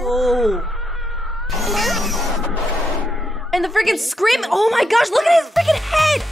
Oh. And the freaking scream. Oh my gosh, look at his freaking head.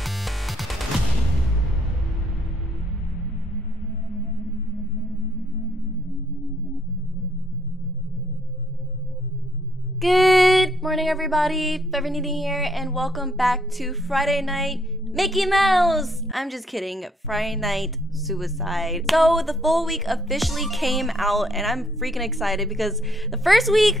Good morning, everybody. Forever Nenaa here, and welcome back to Friday Night Mickey Mouse. I'm just kidding. Friday Night Suicide. So the full week officially came out, and I'm freaking excited because the first week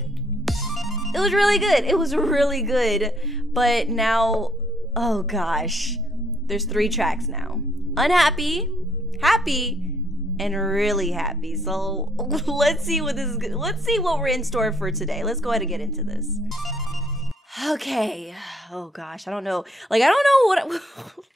it was really good. It was really good, but now, oh gosh, there's three tracks now. Unhappy, happy, and really happy. So let's see what this is. Let's see what we're in store for today. Let's go ahead and get into this. Okay. Oh gosh, I don't know. Like I don't know what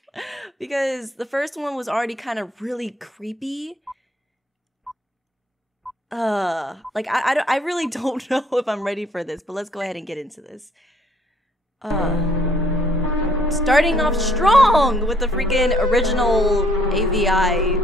because the first one was already kind of really creepy. Uh, like I, I, I really don't know if I'm ready for this, but let's go ahead and get into this. Uh, starting off strong with the freaking original AVI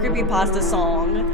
creepypasta song.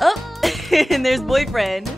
Oh, and there's boyfriend.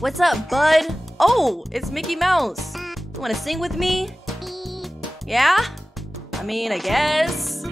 What's up, bud? Oh, it's Mickey Mouse. You wanna sing with me? Yeah? I mean, I guess.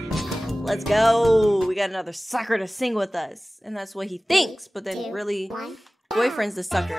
Let's go. We got another sucker to sing with us. And that's what he thinks, but then really, boyfriend's the sucker.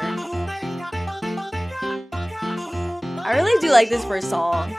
I really do like this first song.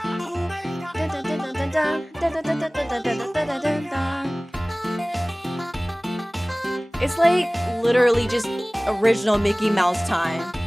It's like literally just original Mickey Mouse time.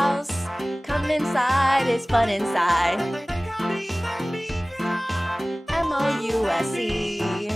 Clubhouse, come inside, it's fun inside. M-O-U-S-E.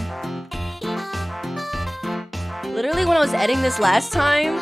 Literally when I was editing this last time,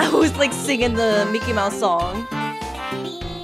I was like singing the Mickey Mouse song.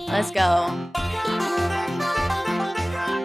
Let's go.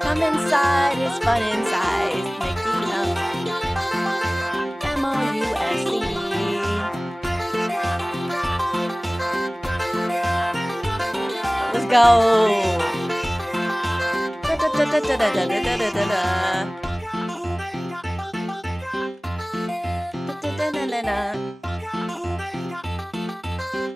Come inside, it's fun inside. Go.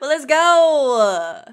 but let's go.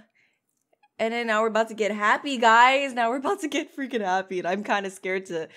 And then now we're about to get happy, guys. Now we're about to get freaking happy, and I'm kind of scared to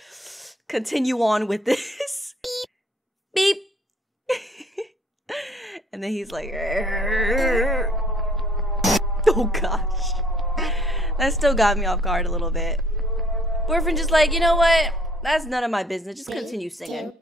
continue on with this. And then he's like, oh gosh. That still got me off guard a little bit. Boyfriend just like, you know what? That's none of my business. Just continue singing.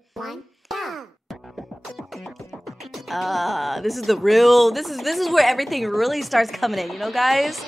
Uh, this is the real. This is this is where everything really starts coming in. You know, guys.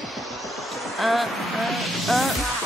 Uh, uh, uh.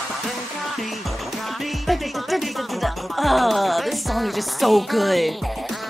Uh, this song is just so good.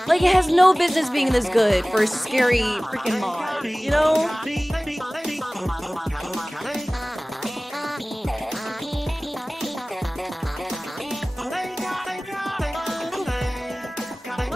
Like it has no business being this good for a scary freaking mod. You know.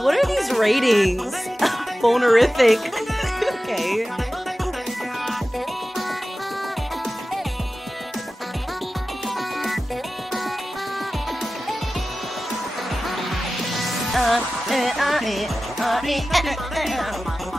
What are these ratings? Bonerific.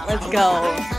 Let's go.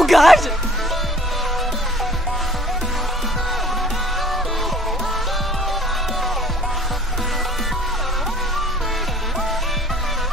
Oh gosh!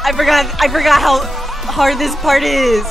I forgot I forgot how hard this part is.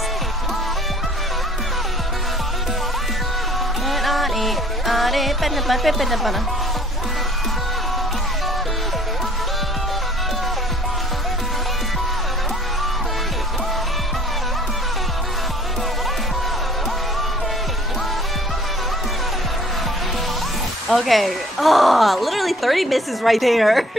Okay. Oh, literally 30 misses right there.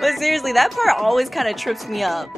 but seriously, that part always kind of trips me up.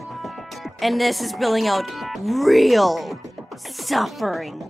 And this is spilling out real suffering.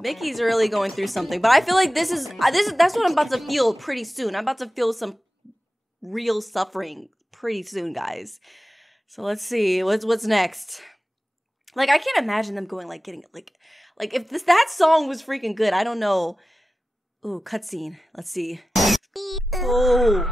Mickey's really going through something, but I feel like this is this is that's what I'm about to feel pretty soon. I'm about to feel some real suffering pretty soon, guys. So let's see what's what's next. Like I can't imagine them going like getting like like if this that song was freaking good. I don't know. Ooh, cutscene. Let's see. Oh.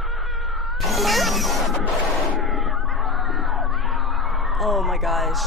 Oh my gosh.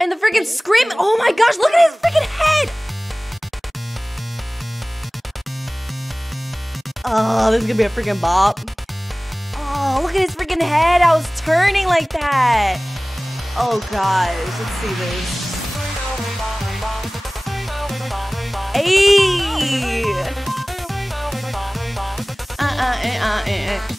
And the freaking scream. Oh my gosh, look at his freaking head. Oh, this is gonna be a freaking bop. Oh, look at his freaking head. I was turning like that. Oh gosh, let's see this.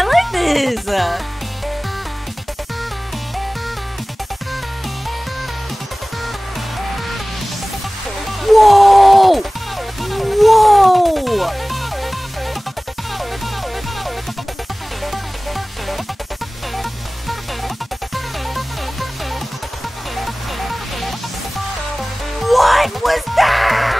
I like this.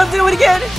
About to do it again.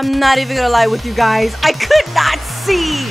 I'm not even gonna lie with you guys. I could not see.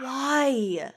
Why?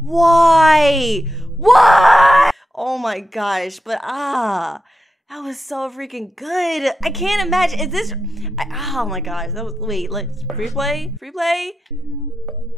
Why? Why? Oh my gosh, but ah, that was so freaking good. I can't imagine. Is this? I, oh my gosh, that was. Wait, let's free play. Free play.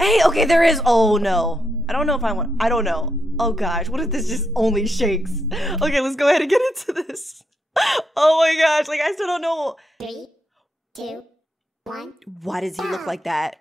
Hey, okay, there is. Oh no, I don't know if I want. I don't know. Oh gosh, what if this just only shakes? Okay, let's go ahead and get into this. Oh my gosh, like I still don't know. Three, two, one. Why does he look ah. like that?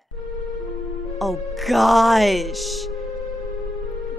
Oh gosh.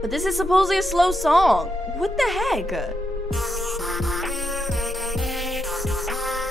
But this is supposedly a slow song. What the heck?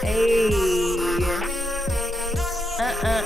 Hey. Uh-uh.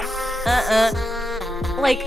Uh-uh. Like,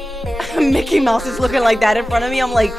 Mickey Mouse is looking like that in front of me. I'm like,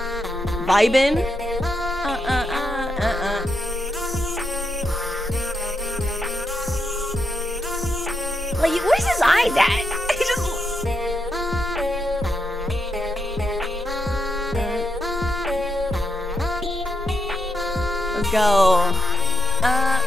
vibing. Uh-uh. Uh, uh-uh. Like, where's his eyes at? Just... Let's go. Uh...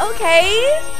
Okay.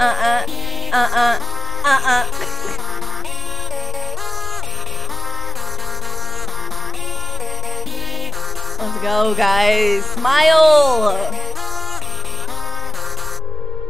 Uh, uh, uh, uh, uh, uh. Let's go, guys. Smile.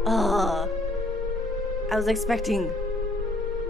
Uh, I was expecting.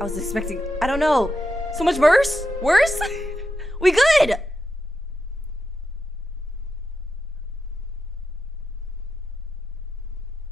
I was expecting. I don't know. So much worse? Worse? we good.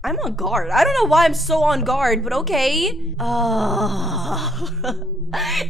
I'm on guard. I don't know why I'm so on guard, but okay. Uh,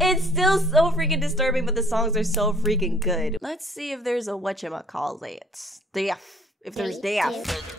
it's still so freaking disturbing, but the songs are so freaking good. Let's see if there's a whatchamacallit. Death. If there's death.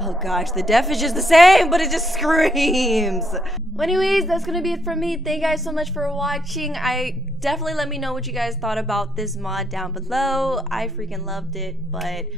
Oh gosh, the deaf is just the same, but it just screams. Well, anyways, that's gonna be it from me. Thank you guys so much for watching. I definitely let me know what you guys thought about this mod down below. I freaking loved it, but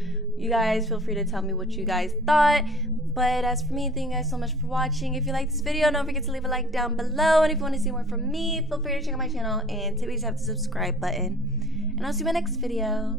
you guys feel free to tell me what you guys thought. But as for me, thank you guys so much for watching. If you liked this video, don't forget to leave a like down below. And if you want to see more from me, feel free to check out my channel and please have the subscribe button. And I'll see you in my next video.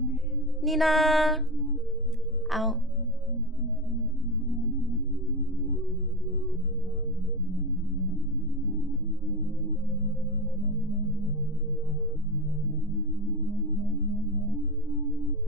Nenaa out.